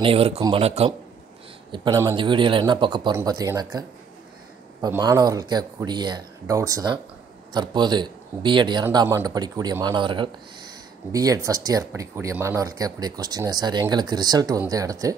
அனைவருக்கும் வணக்கம். இப்போ நம்ம இந்த வீடியோவில் என்ன பார்க்க போகிறோம்னு பார்த்தீங்கன்னாக்கா இப்போ மாணவர்கள் கேட்கக்கூடிய டவுட்ஸ் தான். தற்போது பிஎட் இரண்டாம் ஆண்டு படிக்கக்கூடிய மாணவர்கள் பிஎட் ஃபஸ்ட் இயர் படிக்கக்கூடிய மாணவர்கள் கேட்கக்கூடிய கொஸ்டின் சார் எங்களுக்கு ரிசல்ட் வந்து அடுத்து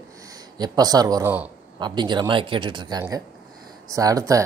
எப்போ சார் வரும்? அப்படிங்கிற மாதிரி கேட்டுட்ருக்காங்க ஸோ அடுத்த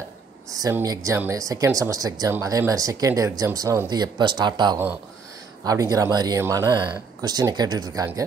sem exam second semester exam அதே மாதிரி செகண்ட் இயர் எக்ஸாம்ஸ்லாம் வந்து எப்போ ஸ்டார்ட் ஆகும் அப்படிங்கிற மாதிரியான கொஸ்டினை கேட்டுட்ருக்காங்க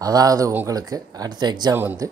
அதாவது உங்களுக்கு அடுத்த எக்ஸாம் வந்து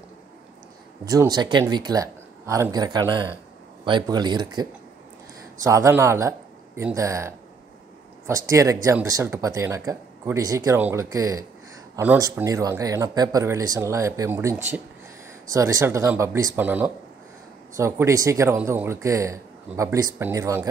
ஜூன் செகண்ட் வீக்கில் ஆரம்பிக்கிறக்கான வாய்ப்புகள் இருக்குது ஸோ அதனால் இந்த ஃபஸ்ட் இயர் எக்ஸாம் ரிசல்ட் பார்த்தீங்கன்னாக்கா கூடிய சீக்கிரம் உங்களுக்கு அனௌன்ஸ் பண்ணிடுவாங்க ஏன்னா பேப்பர் வேலியூஷன்லாம் எப்போயும் முடிஞ்சு ஸோ ரிசல்ட்டு தான் பப்ளிஷ் பண்ணணும். ஸோ கூடிய சீக்கிரம் வந்து உங்களுக்கு பப்ளிஷ் பண்ணிடுவாங்க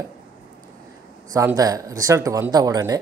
ஸோ அந்த ரிசல்ட் வந்த உடனே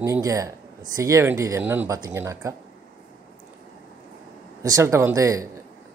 நீங்கள் செய்ய வேண்டியது என்னன்னு பார்த்தீங்கன்னாக்கா ரிசல்ட்டை வந்து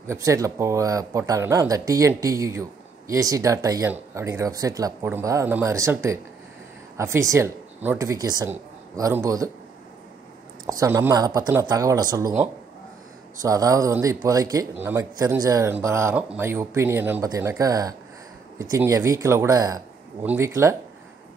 வெப்சைட்டில் போ போட்டாங்கன்னா அந்த டிஎன்டியூயூ ஏசி டாட் ஐஎன் அப்படிங்கிற வெப்சைட்டில் போடும்போது நம்ம ரிசல்ட்டு அஃபீஷியல் நோட்டிஃபிகேஷன் வரும்போது ஸோ நம்ம அதை பற்றின தகவலை சொல்லுவோம். ஸோ அதாவது வந்து இப்போதைக்கு நமக்கு தெரிஞ்ச பிரகாரம் மை ஒப்பீனியன் பார்த்தீங்கன்னாக்கா வித்தின் எ வீக்கில் கூட ஒன் வீக்கில்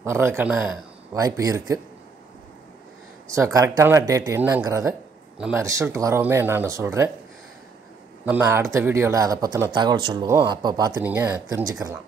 வர்றதுக்கான வாய்ப்பு இருக்குது ஸோ கரெக்டான டேட் என்னங்கிறத நம்ம ரிசல்ட் வரவுமே நான் சொல்கிறேன் நம்ம அடுத்த வீடியோவில் அதை பற்றின தகவல் சொல்லுவோம். அப்போ பார்த்து நீங்கள் தெரிஞ்சுக்கலாம்.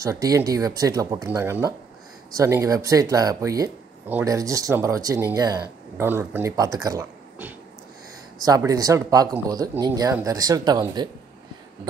ஸோ டிஎன்டி வெப்சைட்டில் போட்டிருந்தாங்கன்னா ஸோ நீங்கள் வெப்சைட்டில் போய் உங்களுடைய ரிஜிஸ்டர் நம்பரை வச்சு நீங்கள் டவுன்லோட் பண்ணி பார்த்துக்கலாம் ஸோ அப்படி ரிசல்ட் பார்க்கும்போது நீங்கள் அந்த ரிசல்ட்டை வந்து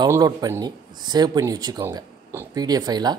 டவுன்லோட் பண்ணி சேவ் பண்ணி வச்சுக்கோங்க. பிடிஎஃப் ஃபைலாக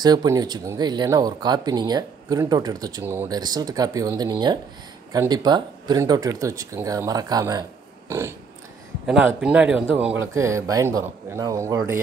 சேவ் பண்ணி வச்சுக்கோங்க. இல்லைன்னா ஒரு காப்பி நீங்கள் பிரிண்ட் அவுட் எடுத்து வச்சுக்கோங்க. உங்களுடைய ரிசல்ட் காப்பியை வந்து நீங்கள் கண்டிப்பாக பிரிண்ட் அவுட் எடுத்து வச்சுக்கோங்க மறக்காமல் ஏன்னா அது பின்னாடி வந்து உங்களுக்கு பயன்பெறும் ஏன்னா உங்களுடைய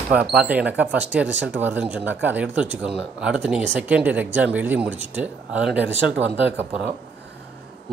இப்போ பார்த்தீங்கன்னாக்கா ஃபஸ்ட் இயர் ரிசல்ட் வருதுன்னு சொன்னாக்கா அதை எடுத்து வச்சுக்கணும் அடுத்து நீங்கள் செகண்ட் இயர் எக்ஸாம் எழுதி முடிச்சுட்டு அதனுடைய ரிசல்ட் வந்ததுக்கப்புறம்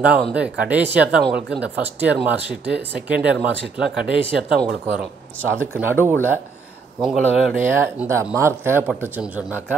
தான் வந்து கடைசியாக தான் உங்களுக்கு இந்த first year mark sheet second year mark ஷீட்லாம் கடைசியாக தான் உங்களுக்கு வரும். ஸோ அதுக்கு நடுவில் உங்களுடைய இந்த மார்க் தேவைப்பட்டுச்சுன்னு சொன்னாக்கா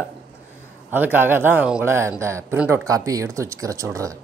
அதுக்காக தான் உங்களை இந்த பிரிண்ட் அவுட் காப்பி எடுத்து வச்சுக்கிற சொல்கிறது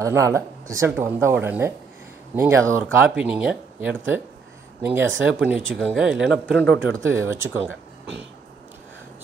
அதனால் ரிசல்ட் வந்த உடனே நீங்கள் அதை ஒரு காப்பி நீங்கள் எடுத்து நீங்கள் சேவ் பண்ணி வச்சுக்கோங்க. இல்லைன்னா பிரிண்ட் அவுட் எடுத்து வச்சுக்கோங்க.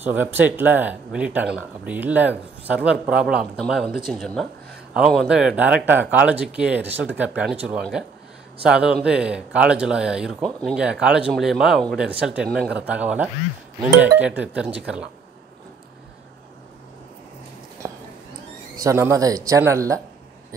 ஸோ வெப்சைட்டில் வெளியிட்டாங்கன்னா அப்படி இல்லை சர்வர் ப்ராப்ளம் அந்த மாதிரி வந்துச்சுன்னு சொன்னால் அவங்க வந்து டைரெக்டாக காலேஜுக்கே ரிசல்ட் காப்பி அனுப்பிச்சிடுவாங்க ஸோ அது வந்து காலேஜில் இருக்கும். நீங்கள் காலேஜ் மூலியமாக உங்களுடைய ரிசல்ட் என்னங்கிற தகவலை நீங்கள் கேட்டு தெரிஞ்சுக்கலாம் ஸோ நமது சேனலில்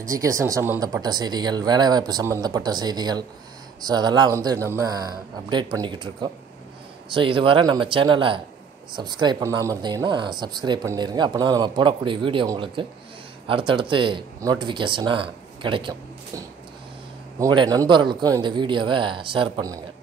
எஜுகேஷன் சம்மந்தப்பட்ட செய்திகள் வேலைவாய்ப்பு சம்மந்தப்பட்ட செய்திகள். ஸோ அதெல்லாம் வந்து நம்ம அப்டேட் பண்ணிக்கிட்டு இருக்கோம். ஸோ இதுவரை நம்ம சேனலை சப்ஸ்கிரைப் பண்ணாமல் இருந்தீங்கன்னா சப்ஸ்கிரைப் பண்ணிடுங்க அப்போனா நம்ம போடக்கூடிய வீடியோ உங்களுக்கு அடுத்தடுத்து நோட்டிஃபிகேஷனாக கிடைக்கும். உங்களுடைய நண்பர்களுக்கும் இந்த வீடியோவை ஷேர் பண்ணுங்கள்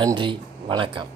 நன்றி வணக்கம்.